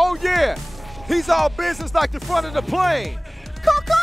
Oh yeah, he's all business like the front of the plane. Coco.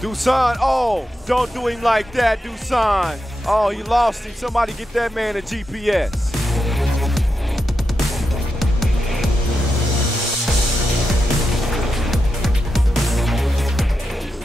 Dusan, oh, don't do him like that, Dusan. Oh, you lost him. Somebody get that man a GPS.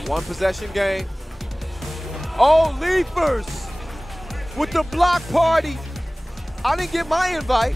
One possession game. Oh, Lieffers with the block party. I didn't get my invite.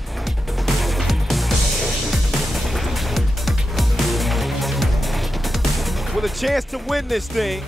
With a chance to win this thing.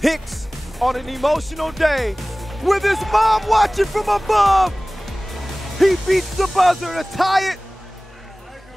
Hicks on an emotional day with his mom watching from above. He beats the buzzer to tie it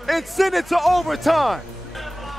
and send it to overtime.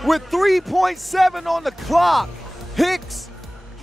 With 3.7 on the clock, Hicks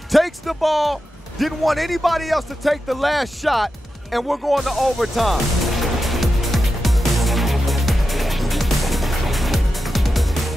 takes the ball, didn't want anybody else to take the last shot, and we're going to overtime.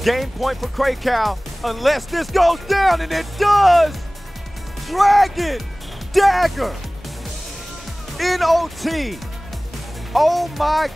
Game point for Krakow, unless this goes down, and it does. Dragon Dagger in OT. Oh my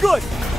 goodness.